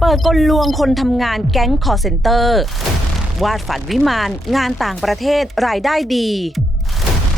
เปิดกลลวงคนทำงานแก๊งคอร์เซนเตอร์ วาดฝันวิมานงานต่างประเทศรายได้ดี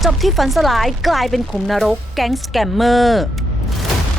จบที่ฝันสลายกลายเป็นขุมนรกแก๊งสแกมเมอร์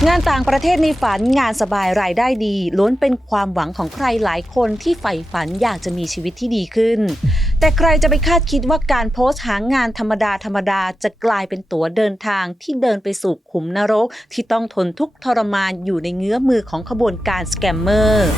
งานต่างประเทศในฝันงานสบายรายได้ดีล้วนเป็นความหวังของใครหลายคนที่ใฝ่ฝันอยากจะมีชีวิตที่ดีขึ้น แต่ใครจะไปคาดคิดว่าการโพสต์หางานธรรมดาธรรมดาจะกลายเป็นตั๋วเดินทางที่เดินไปสู่ขุมนรก ที่ต้องทนทุกข์ทรมานอยู่ในเงื้อมือของขบวนการสแกมเมอร์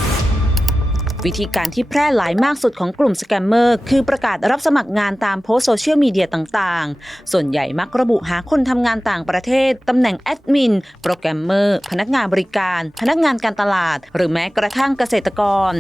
วิธีการที่แพร่หลายมากสุดของกลุ่มสแกมเมอร์คือประกาศรับสมัครงานตามโพสโซเชียลมีเดียต่างๆ ส่วนใหญ่มักระบุหาคนทำงานต่างประเทศ ตำแหน่งแอดมิน โปรแกรมเมอร์ พนักงานบริการ พนักงานการตลาด หรือแม้กระทั่งเกษตรกร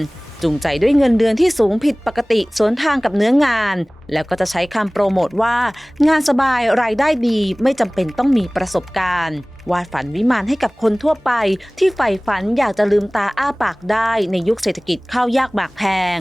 จูงใจด้วยเงินเดือนที่สูงผิดปกติสวนทางกับเนื้องาน แล้วก็จะใช้คำโปรโมทว่า งานสบายรายได้ดีไม่จำเป็นต้องมีประสบการณ์ วาดฝันวิมานให้กับคนทั่วไป ที่ใฝ่ฝันอยากจะลืมตาอ้าปากได้ในยุคเศรษฐกิจข้าวยากหมากแพง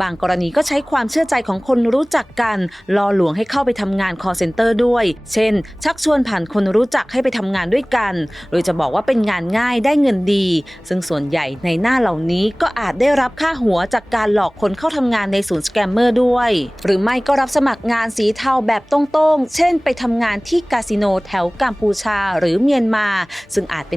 บางกรณีก็ใช้ความเชื่อใจของคนรู้จักกันล่อลวงให้เข้าไปทำงาน call center ด้วย เช่น ชักชวนผ่านคนรู้จักให้ไปทำงานด้วยกันหรือจะบอกว่าเป็นงานง่ายได้เงินดี ซึ่งส่วนใหญ่ในหน้าเหล่านี้ก็อาจได้รับค่าหัวจากการหลอกคนเข้าทำงานในศูนย์สแกมเมอร์ด้วย หรือไม่ก็รับสมัครงานสีเทาแบบตรงๆ เช่น ไปทำงานที่คาสิโนแถวกัมพูชาหรือเมียนมา ซึ่งอาจเป็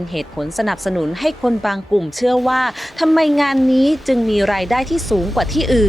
นเหตุผลสนับสนุนให้คนบางกลุ่มเชื่อว่าทำไมงานนี้จึงมีรายได้ที่สูงกว่าที่อื่น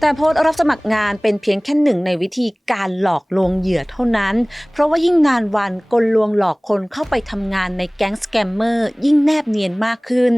แต่โพสต์รับสมัครงานเป็นเพียงแค่หนึ่งในวิธีการหลอกลวงเหยื่อเท่านั้น เพราะว่ายิ่งนานวันกลลวงหลอกคนเข้าไปทำงานในแก๊งสแกมเมอร์ยิ่งแนบเนียนมากขึ้น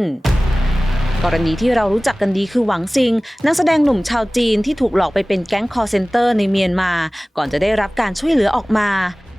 กรณีที่เรารู้จักกันดีคือหวังซิง นักแสดงหนุ่มชาวจีนที่ถูกหลอกไปเป็นแก๊งคอร์เซนเตอร์ในเมียนมา ก่อนจะได้รับการช่วยเหลือออกมา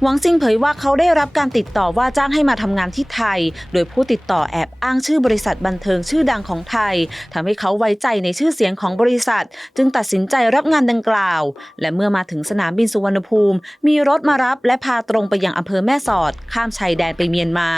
หวังซิงเผยว่าเขาได้รับการติดต่อว่าจ้างให้มาทำงานที่ไทย โดยผู้ติดต่อแอบอ้างชื่อบริษัทบันเทิงชื่อดังของไทยทำให้เขาไว้ใจในชื่อเสียงของบริษัท จึงตัดสินใจรับงานดังกล่าว และเมื่อมาถึงสนามบินสุวรรณภูมิ มีรถมารับและพาตรงไปยังอำเภอแม่สอด ข้ามชายแดนไปเมียนมา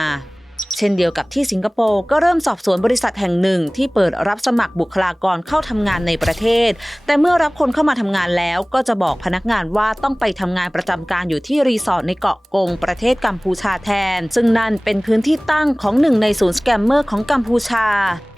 เช่นเดียวกับที่สิงคโปร์ก็เริ่มสอบสวนบริษัทแห่งหนึ่ง ที่เปิดรับสมัครบุคลากรเข้าทำงานในประเทศ แต่เมื่อรับคนเข้ามาทำงานแล้ว ก็จะบอกพนักงานว่าต้องไปทำงานประจำการอยู่ที่รีสอร์ทในเกาะกงประเทศกัมพูชาแทน ซึ่งนั่นเป็นพื้นที่ตั้งของหนึ่งในศูนย์สแกมเมอร์ของกัมพูชา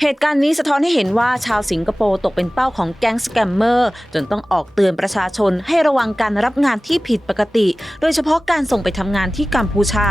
เหตุการณ์นี้สะท้อนให้เห็นว่าชาวสิงคโปร์ตกเป็นเป้าของแก๊งสแกมเมอร์จนต้องออกเตือนประชาชนให้ระวังการรับงานที่ผิดปกติ โดยเฉพาะการส่งไปทำงานที่กัมพูชา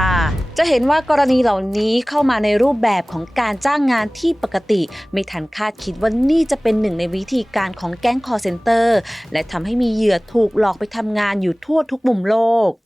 จะเห็นว่ากรณีเหล่านี้เข้ามาในรูปแบบของการจ้างงานที่ปกติ ไม่ทันคาดคิดว่านี่จะเป็นหนึ่งในวิธีการของแก๊งคอร์เซนเตอร์และทำให้มีเหยื่อถูกหลอกไปทำงานอยู่ทั่วทุกมุมโลก